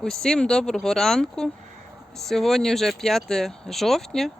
Усім доброго ранку. Сьогодні вже 5 жовтня.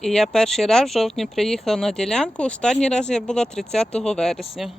І я перший раз в жовтні приїхала на ділянку. Останній раз я була 30 вересня.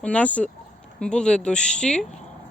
У нас були дощі,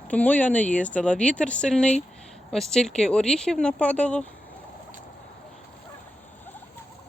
тому я не їздила. Вітер сильний, ось тільки оріхів нападало.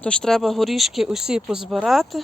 Тож треба горішки усі позбирати.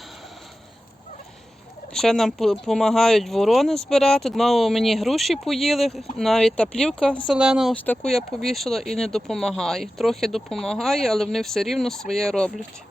Ще нам допомагають ворони збирати. Знову мені груші поїли, навіть та плівка зелена, ось таку я повішала і не допомагає. Трохи допомагає, але вони все рівно своє роблять.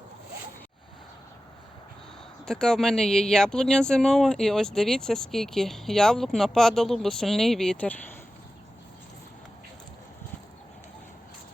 Така в мене є яблуня зимова, і ось дивіться, скільки яблук нападало, бо сильний вітер.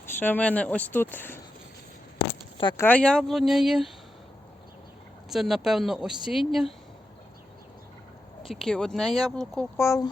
Ще в мене ось тут така яблуня є. Це, напевно, осіння. Тільки одне яблуко впало.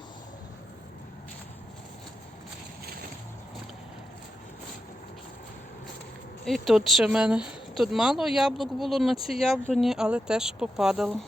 І тут ще в мене. Тут мало яблук було на цій яблуні, але теж попадало.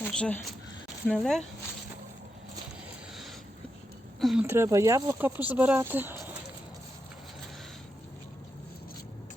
Вже гниле. Треба яблука позбирати.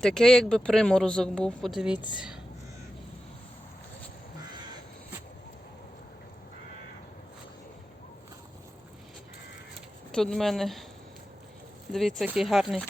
Таке, якби приморозок був, подивіться. Тут в мене, дивіться, який гарний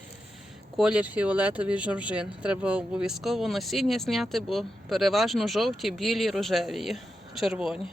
колір фіолетовий жоржин. Треба обов'язково насіння зняти, бо переважно жовті, білі, рожеві, червоні.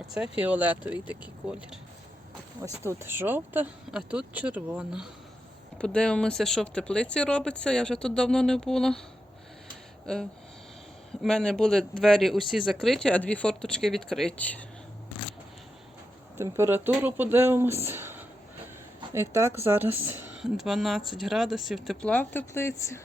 Оце фіолетовий такий колір. Ось тут жовта, а тут червона. Подивимося, що в теплиці робиться. Я вже тут давно не була. Е, У мене були двері усі закриті, а дві форточки відкриті. Температуру подивимось. І так, зараз 12 градусів тепла в теплиці.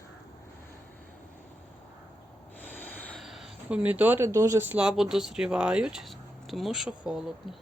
Помідори дуже слабо дозрівають, тому що холодно.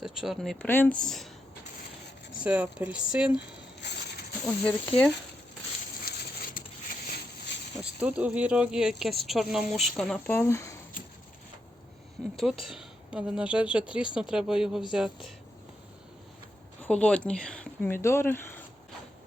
Це чорний принц, це апельсин, огірки. Ось тут огірок є якась чорна мушка напала. Тут, але, на жаль, вже тріснув, треба його взяти холодні помідори.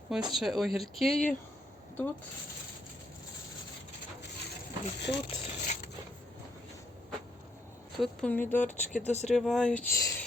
Ось ще огірки є тут. І тут. Тут помідорчики дозрівають.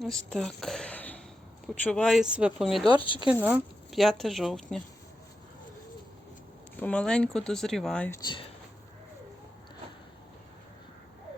Ось так. Почувають себе помідорчики на 5 жовтня помаленьку дозрівають.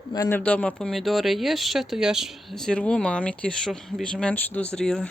У мене вдома помідори є ще, то я ж зірву мамі ті, що більш-менш дозріли,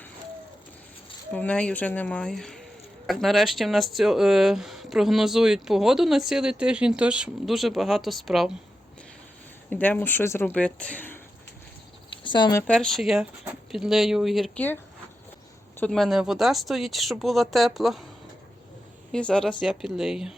бо в неї вже немає. Нарешті в нас цьо, е, прогнозують погоду на цілий тиждень, тож дуже багато справ. Йдемо щось робити. Саме перше я підлию огірки. Тут в мене вода стоїть, щоб була тепла. І зараз я підлию.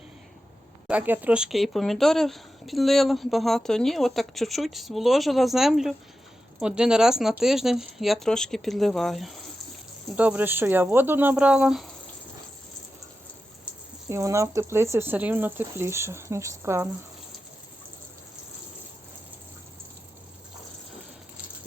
Так, я трошки і помідори підлила, багато ні. Отак чуть-чуть зволожила землю. Один раз на тиждень я трошки підливаю. Добре, що я воду набрала. І вона в теплиці все рівно тепліша, ніж з крана.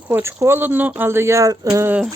Хоч холодно, але я е,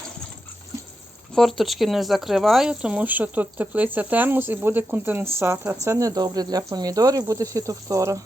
форточки не закриваю, тому що тут теплиця темус і буде конденсат. А це не добре для помідорів, буде фітофтора.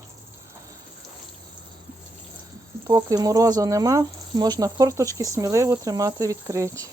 Поки морозу нема, можна форточки сміливо тримати відкриті.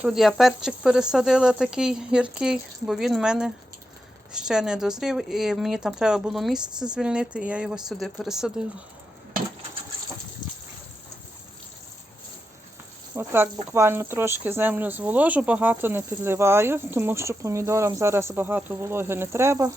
Тут я перчик пересадила такий гіркий, бо він в мене ще не дозрів і мені там треба було місце звільнити, і я його сюди пересадила. Отак буквально трошки землю зволожу, багато не підливаю, тому що помідорам зараз багато вологи не треба.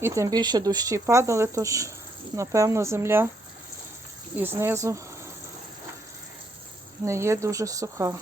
І тим більше дощі падали, тож, напевно, земля і знизу не є дуже суха.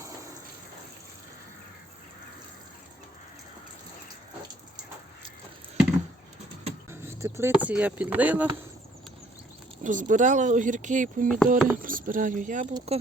В теплиці я підлила, позбирала огірки і помідори, позбираю яблука.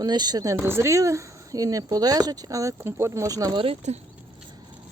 Вони ще не дозріли і не полежать, але компот можна варити.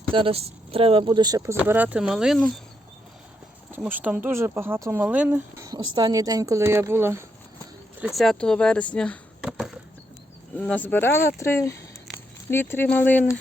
Зараз треба буде ще позбирати малину, тому що там дуже багато малини. Останній день, коли я була 30 вересня, назбирала 3 літри малини,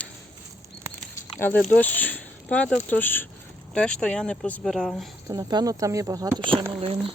але дощ падав, тож решта я не позбирала. То напевно там є багато ще малини.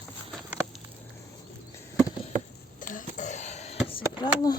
Так, зібрала.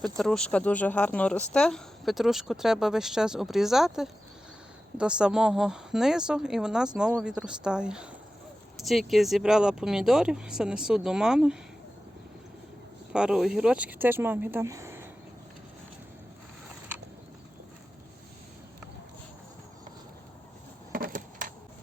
Петрушка дуже гарно росте. Петрушку треба весь час обрізати до самого низу і вона знову відростає. Стільки зібрала помідорів, занесу до мами. Пару огірочків теж мамі дам.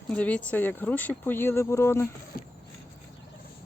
Дивіться, як груші поїли ворони.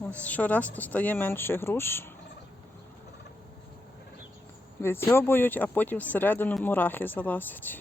Ось щораз то стає менше груш. Відзьобують, а потім всередину мурахи залазять.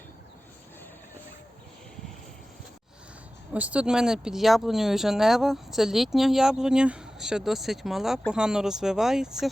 Ось тут в мене під яблунею Женева. Це літня яблуня, ще досить мала, погано розвивається.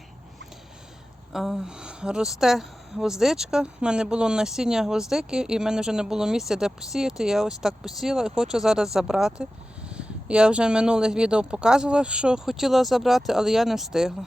Росте гвоздичка. У мене було насіння гвоздики, і в мене вже не було місця, де посіяти. Я ось так посіла і хочу зараз забрати. Я вже в минулих відео показувала, що хотіла забрати, але я не встигла.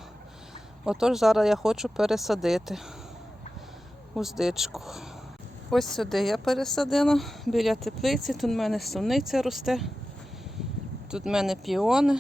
Отож, зараз я хочу пересадити гвоздичку. Ось сюди я пересадила, біля теплиці. Тут в мене суниця росте. Тут в мене піони.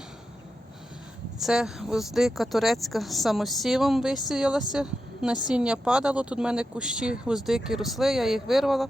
Це гвоздика турецька самосівом висіялася. Насіння падало, тут в мене кущі гвоздики росли, я їх вирвала.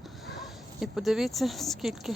І подивіться, скільки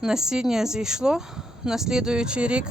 насіння зійшло. На слідуючий рік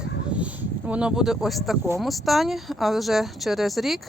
воно буде ось в такому стані, а вже через рік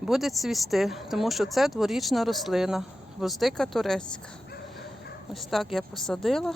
буде цвісти, тому що це дворічна рослина. Гвоздика турецька. Ось так я посадила.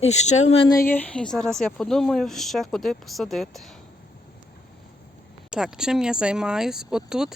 І ще в мене є, і зараз я подумаю, ще куди посадити. Так, чим я займаюсь? Отут,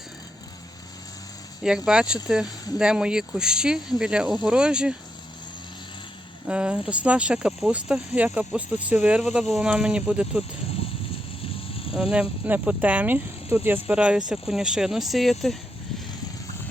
як бачите, де мої кущі біля огорожі. Е, Росла ще капуста. Я капусту цю вирвала, бо вона мені буде тут е, не, не по темі. Тут я збираюся конюшину сіяти.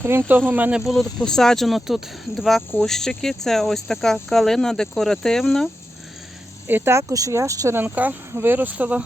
Крім того, в мене було посаджено тут два кущики. Це ось така калина декоративна. І також я з черенка виростила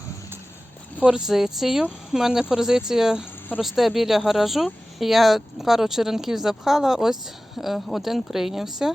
форзицію. У мене форзиція росте біля гаражу. Я пару черенків запхала, ось е, один прийнявся.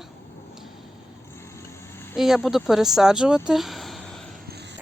І я буду пересаджувати.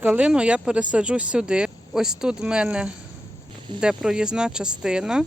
Калину я пересаджу сюди. Ось тут в мене де проїзна частина.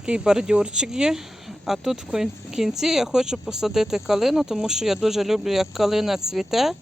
Такий бордюрчик є. А тут в кінці я хочу посадити калину, тому що я дуже люблю, як калина цвіте.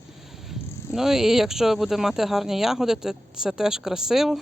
Ну і якщо буде мати гарні ягоди, то це теж красиво.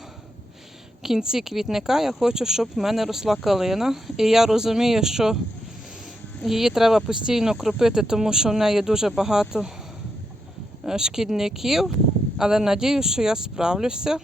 В кінці квітника я хочу, щоб в мене росла калина. І я розумію, що її треба постійно кропити, тому що в неї дуже багато е, шкідників. Але надію, що я справлюся.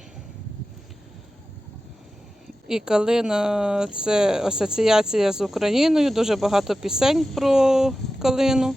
І калина це асоціація з Україною, дуже багато пісень про калину.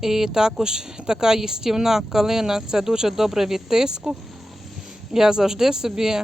І також така їстівна калина це дуже добре від тиску. Я завжди собі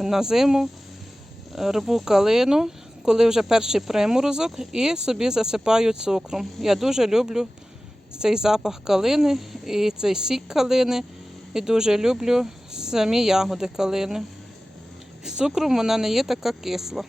на зиму рву калину, коли вже перший приморозок, і собі засипаю цукром. Я дуже люблю цей запах калини і цей сік калини, і дуже люблю самі ягоди калини. З цукром вона не є така кисла.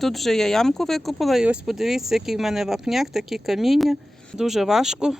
Тут вже я ямку викопала, і ось подивіться, який в мене вапняк, такі каміння. Дуже важко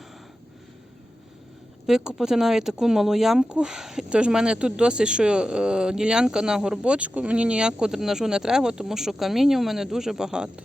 викопати навіть таку малу ямку. Тож в мене тут досить що е, ділянка на горбочку. Мені ніякого дренажу не треба, тому що каміння в мене дуже багато.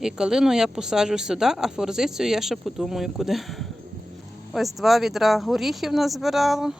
І калину я посаджу сюди, а форзицію я ще подумаю куди. Ось два відра горіхів назбирала.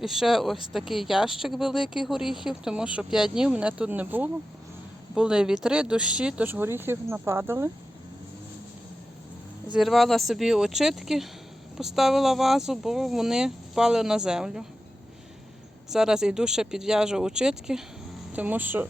І ще ось такий ящик великий горіхів, тому що 5 днів мене тут не було. Були вітри, дощі, тож горіхів нападали. Зірвала собі очитки, поставила вазу, бо вони впали на землю. Зараз йду ще підв'яжу очитки, тому що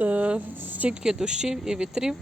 е, стільки дощів і вітрів.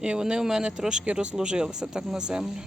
І вони в мене трошки розложилися так на землю.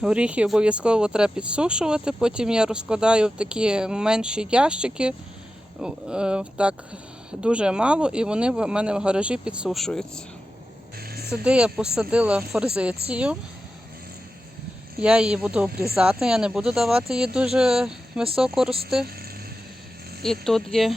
Горіхи обов'язково треба підсушувати, потім я розкладаю в такі менші ящики, е, так дуже мало, і вони в мене в гаражі підсушуються. Сюди я посадила форзицію. Я її буду обрізати, я не буду давати їй дуже високо рости. І тут є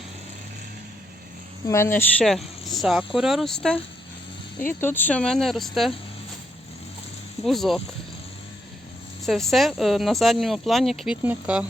в мене ще сакура росте. І тут ще в мене росте бузок. Це все е, на задньому плані квітника.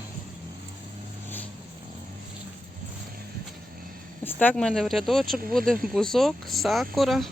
Ось так в мене в рядочок буде бузок, сакура,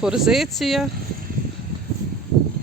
форзиція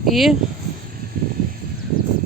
і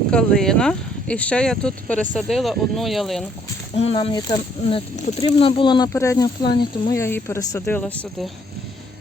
калина. І ще я тут пересадила одну ялинку. Вона мені там не потрібна була на передньому плані, тому я її пересадила сюди.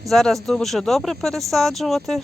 Зараз дуже добре пересаджувати,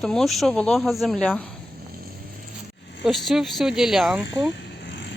тому що волога земля. Ось цю всю ділянку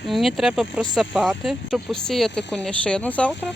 мені треба просапати, щоб посіяти конішину завтра.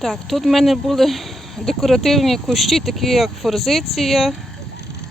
Так, тут в мене були декоративні кущі, такі як форзиція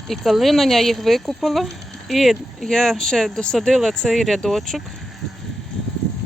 і калина, я їх викупила. І я ще досадила цей рядочок.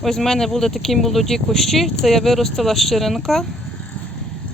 Ось в мене були такі молоді кущі, це я виростила з черенка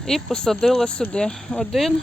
і посадила сюди. Один,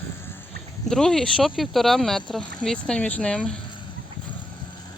другий, що півтора метра відстань між ними.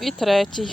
І третій.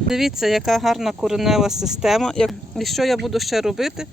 Дивіться, яка гарна коренева система. І що я буду ще робити?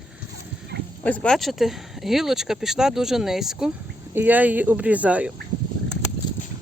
Ось бачите, гілочка пішла дуже низько, і я її обрізаю.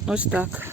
Ось так.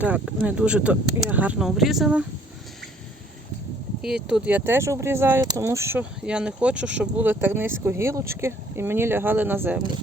Так, не дуже то я гарно обрізала. І тут я теж обрізаю, тому що я не хочу, щоб були так низько гілочки і мені лягали на землю.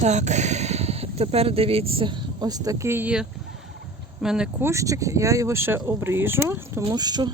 Так, тепер дивіться, ось такий є в мене кущик, я його ще обріжу, тому що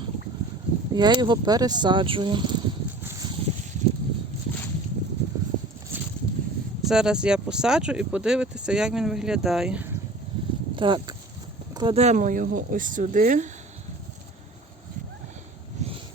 я його пересаджую. Зараз я посаджу і подивитися, як він виглядає. Так, кладемо його ось сюди.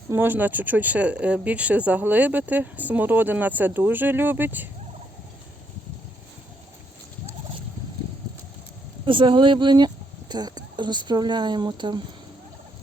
Можна чуть-чуть ще е, більше заглибити. Смородина це дуже любить. Заглиблення. Так, розправляємо там.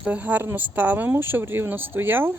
Гарно ставимо, щоб рівно стояв.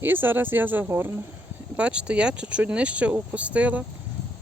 І зараз я загорну. Бачите, я чуть-чуть нижче опустила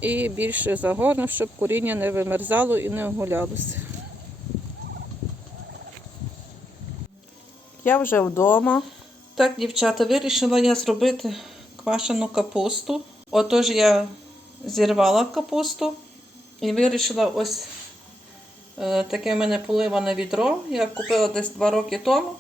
і більше загорну, щоб коріння не вимерзало і не огулялося. Я вже вдома. Так, дівчата, вирішила я зробити квашену капусту. Отож я зірвала капусту і вирішила ось таке в мене поливане відро. Я купила десь 2 роки тому.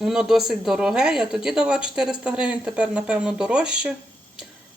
Воно досить дороге. Я тоді дала 400 гривень, тепер, напевно, дорожче.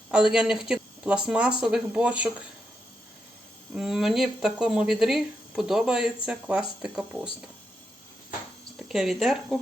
Але я не хотіла пластмасових бочок. Мені в такому відрі подобається квасити капусту. Ось таке відерко.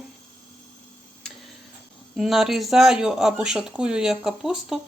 Нарізаю або шаткую я капусту.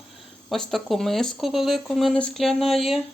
Ось таку миску велику в мене скляна є.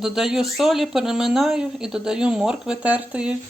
Додаю солі, переминаю і додаю моркви тертої.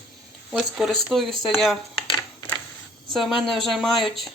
Ось користуюся я. Це в мене вже мають,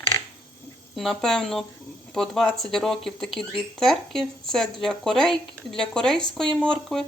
напевно, по 20 років такі дві терки. Це для, корей, для корейської моркви.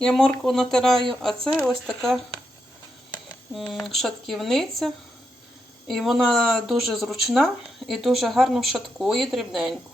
Я моркву натираю, а це ось така шатківниця. І вона дуже зручна і дуже гарно шаткує дрібненько.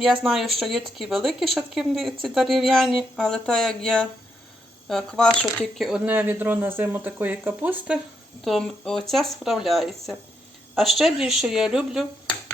Я знаю, що є такі великі шатківниці дерев'яні, але так як я е, квашу тільки одне відро на зиму такої капусти, то оця справляється. А ще більше я люблю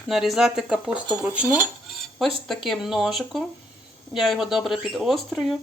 нарізати капусту вручну ось таким ножиком. Я його добре підострюю,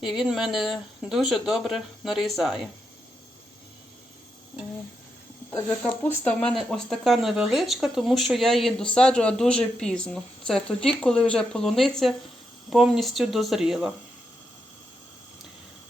і він мене дуже добре нарізає. Капуста в мене ось така невеличка, тому що я її досаджувала дуже пізно. Це тоді, коли вже полуниця повністю дозріла.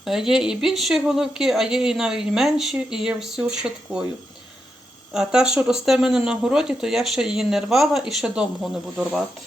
Е, Є і більші головки, а є і навіть менші, і є всю шаткою. А та, що росте в мене на городі, то я ще її не рвала і ще довго не буду рвати.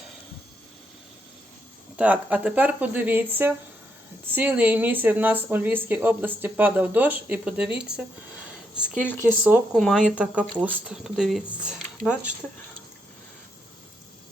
Так, а тепер подивіться, цілий місяць в нас у Львівській області падав дощ, і подивіться, скільки соку має та капуста. Подивіться, бачите?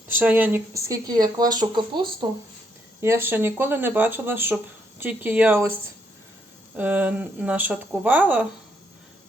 Ще я ні... скільки я квашу капусту, я ще ніколи не бачила, щоб тільки я ось е, нашаткувала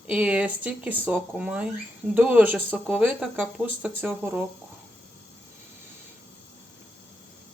і стільки соку має. Дуже соковита капуста цього року.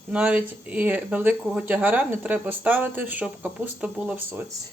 Навіть і великого тягара не треба ставити, щоб капуста була в соці.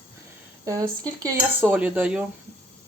Е, Скільки я солі даю?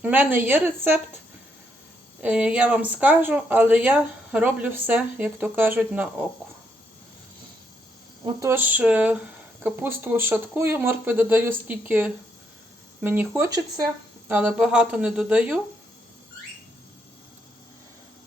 У мене є рецепт, е, я вам скажу, але я роблю все, як то кажуть, на око. Отож, е, капусту шаткую, моркви додаю, скільки мені хочеться, але багато не додаю.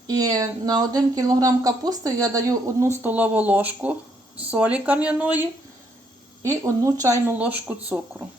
І на 1 кг капусти я даю 1 столову ложку солі кам'яної і 1 чайну ложку цукру.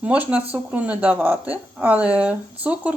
Можна цукру не давати, але цукор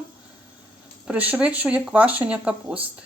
пришвидшує квашення капусти.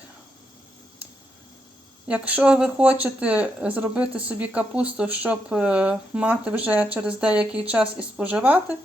Якщо ви хочете зробити собі капусту, щоб е, мати вже через деякий час і споживати,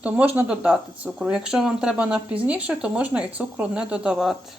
то можна додати цукру. Якщо вам треба на пізніше, то можна і цукру не додавати.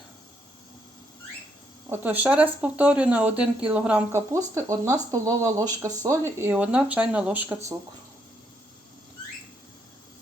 Ото ще раз повторюю, на 1 кг капусти 1 столова ложка солі і 1 чайна ложка цукру.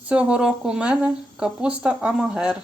Цього року у мене капуста Амагер.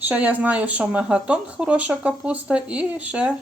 Ще я знаю, що мегатон хороша капуста, і ще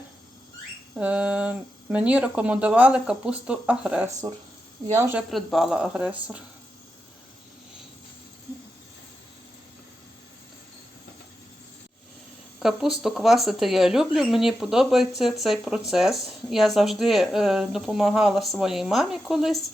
е, мені рекомендували капусту агресор. Я вже придбала агресор. Капусту квасити я люблю, мені подобається цей процес. Я завжди е, допомагала своїй мамі колись,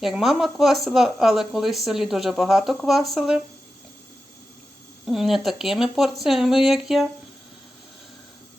як мама квасила, але колись в селі дуже багато квасили. Не такими порціями, як я.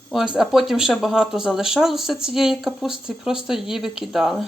Ось, а потім ще багато залишалося цієї капусти і просто її викидали.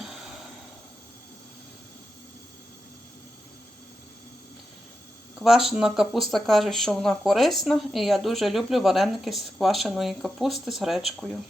Квашена капуста каже, що вона корисна, і я дуже люблю вареники з квашеної капусти з гречкою.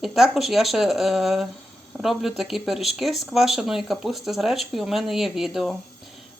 І також я ще е, роблю такі пиріжки з квашеної капусти з гречкою. У мене є відео.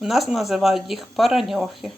У нас називають їх параньохи.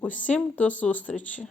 Усім до зустрічі!